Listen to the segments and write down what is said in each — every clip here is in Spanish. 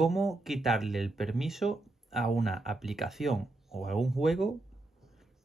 cómo quitarle el permiso a una aplicación o a un juego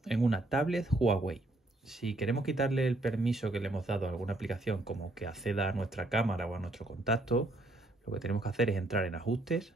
en una tablet Huawei. Si queremos quitarle el permiso que le hemos dado a alguna aplicación, como que acceda a nuestra cámara o a nuestro contacto, lo que tenemos que hacer es entrar en ajustes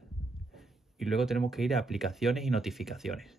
y luego tenemos que ir a aplicaciones y notificaciones.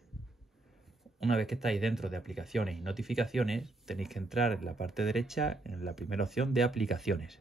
Una vez que estáis dentro de aplicaciones y notificaciones, tenéis que entrar en la parte derecha en la primera opción de aplicaciones.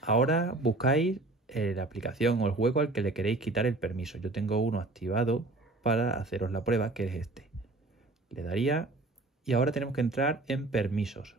Ahora buscáis la aplicación o el juego al que le queréis quitar el permiso. Yo tengo uno activado para haceros la prueba, que es este. Le daría y ahora tenemos que entrar en permisos.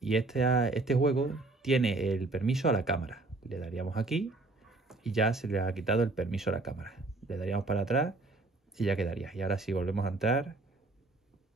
Y este, este juego tiene el permiso a la cámara. Le daríamos aquí y ya se le ha quitado el permiso a la cámara. Le daríamos para atrás y ya quedaría. Y ahora si volvemos a entrar,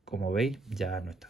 como veis, ya no está.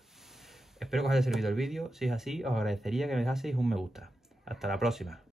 Espero que os haya servido el vídeo. Si es así, os agradecería que me dejaseis un me gusta. Hasta la próxima.